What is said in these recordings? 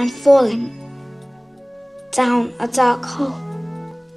I'm falling down a dark hole.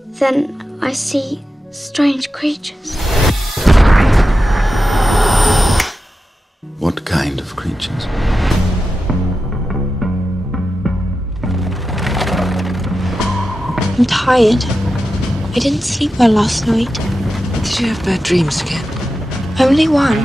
Then I see strange creatures. What kind of creatures? I'm tired. I didn't sleep well last night. Did you have bad dreams again? Only one.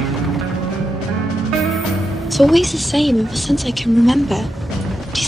It's always the same ever since I can remember.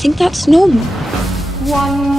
Do think that's normal?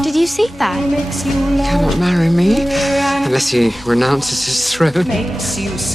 Did you see that? Cannot marry me unless he renounces his throne.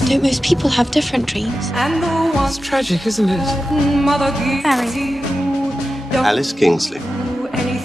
Don't most people have different dreams? It's tragic, isn't it? Harry. Alice Kingsley.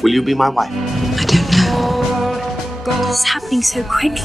Will you be my wife? I don't know. It's happening so quickly.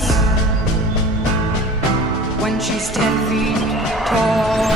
when she's ten feet tall.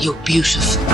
You're beautiful.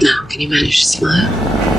Now, can you manage to smile?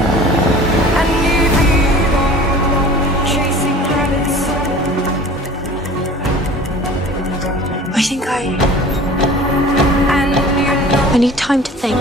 Think I And you know I need time to think.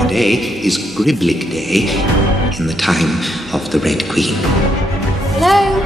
Today is Griblig Day in the time of the Red Queen. Hello?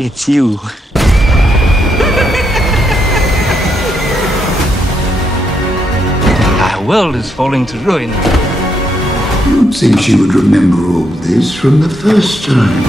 It's you. Our world is falling to ruin. You'd think she would remember all this from the first time.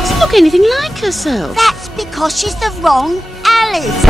doesn't look anything like herself. That's because she's the wrong Alice.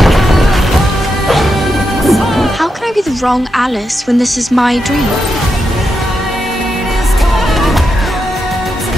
How can I be the wrong Alice when this is my dream?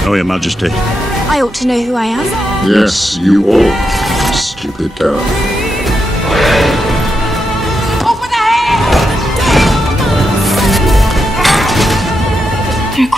Oh, Your Majesty. I ought to know who I am. Yes, you ought, stupid girl.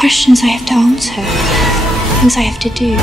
Questions I have to answer, things I have to do.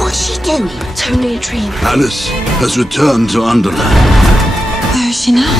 What's she doing? It's only a dream. Alice has returned to Underland. Where is she now?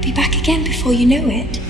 Be back again before you know it.